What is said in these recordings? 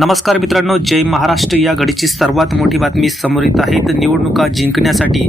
नमस्कार मित्रांनो जय महाराष्ट्र. या घडीची सर्वात मोठी बातमी समोर येत आहे. तर निवडणुका जिंकण्यासाठी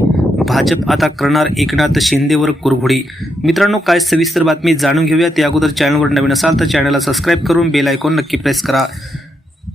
भाजप आता करणार एकनाथ शिंदेवर कुरघोडी. मित्रांनो काय सविस्तर बातमी जाणून घेऊया. त्या अगोदर चॅनलवर नवीन असाल तर चॅनलला सबस्क्राईब करून बेल आयकॉन नक्की प्रेस करा.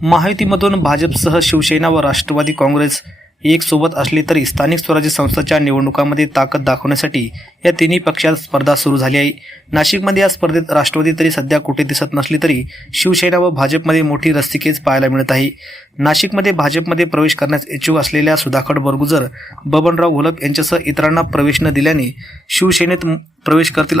महायुतीमधून भाजपसह शिवसेना व राष्ट्रवादी काँग्रेस एक सोबत तरी स्थानिक स्वराज्य संस्थेच्या निवडणुकांमध्ये ताकद दाखवण्यासाठी या तिन्ही पक्षात स्पर्धा सुरू झाली आहे. नाशिकमध्ये या स्पर्धेत राष्ट्रवादी तरी सध्या कुठे दिसत नसली तरी शिवसेना व भाजपमध्ये मोठी रस्तिकेच पाहायला मिळत आहे. नाशिकमध्ये भाजपमध्ये प्रवेश करण्यास इच्छुक असलेल्या सुधाकर बरगुजर बबनराव घोलप यांच्यासह इतरांना प्रवेश न दिल्याने शिवसेनेत प्रवेश करतील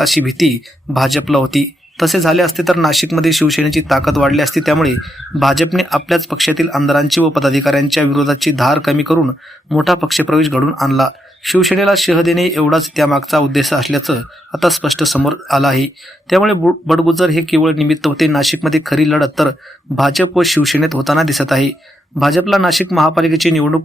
अशी भीती भाजपला होती. तसे झाले असते तर नाशिकमध्ये शिवसेनेची ताकद वाढली असती. त्यामुळे भाजपने आपल्याच पक्षातील आमदारांची व पदाधिकाऱ्यांच्या विरोधाची धार कमी करून मोठा पक्षप्रवेश घडून आणला. शिवसेनेला शह देणे एवढाच त्यामागचा उद्देश असल्याचं आता स्पष्ट समोर आलं आहे त्यामुळे बडगुजर हे केवळ निमित्त होते नाशिकमध्ये खरी लढत तर भाजप व शिवसेनेत होताना दिसत आहे. भाजपला नाशिक महापालिकेची निवडणूक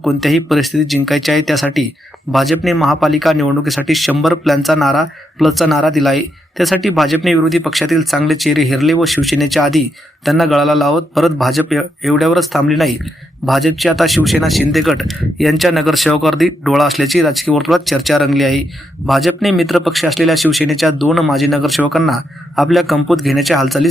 कोणत्याही परिस्थितीत जिंकायची आहे त्यासाठी भाजपने महापालिका निवडणुकीसाठी शंभर प्लॅनचा नारा प्लसचा नारा दिला आहे त्यासाठी भाजपने विरोधी पक्षातील चांगले चेहरे हिरले व शिवसेनेच्या आधी त्यांना गळाला लावत परत भाजप एवढ्यावरच थांबली नाही. भाजपची आता शिवसेना शिंदे गट यांच्या नगरसेवकावरती डोळा असल्याची राजकीय वर्तुळात चर्चा रंगली आहे. भाजपने मित्रपक्ष असलेल्या शिवसेनेच्या दोन माजी नगरसेवकांना आपल्या कंपूत घेण्याच्या हालचाली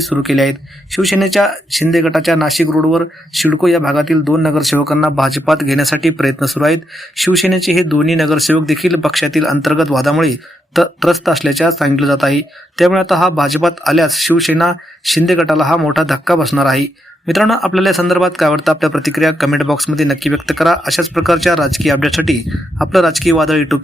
सुरू केल्या आहेत. शिवसेनेच्या शिंदे गटाच्या नाशिक रोडवर शिडको या भागातील दोन नगरसेवकांना भाजपात घेण्यासाठी प्रयत्न सुरू आहेत. शिवसेनेचे हे दोन्ही नगरसेवक देखील पक्षातील अंतर्गत वादामुळे त- त्रस्त असल्याच्या सांगितलं जात आहे. त्यामुळे आता हा भाजपात आल्यास शिवसेना शिंदे गटाला हा मोठा धक्का बसणार आहे. मित्रांनो आपल्याला या संदर्भात काय वाटतं? आपल्या प्रतिक्रिया कमेंट बॉक्समध्ये नक्की व्यक्त करा. अशाच प्रकारच्या राजकीय अपडेटसाठी आपलं राजकीय वादळ यूट्यूब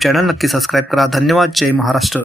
चॅनल नक्की सबस्क्राईब करा. धन्यवाद. जय महाराष्ट्र.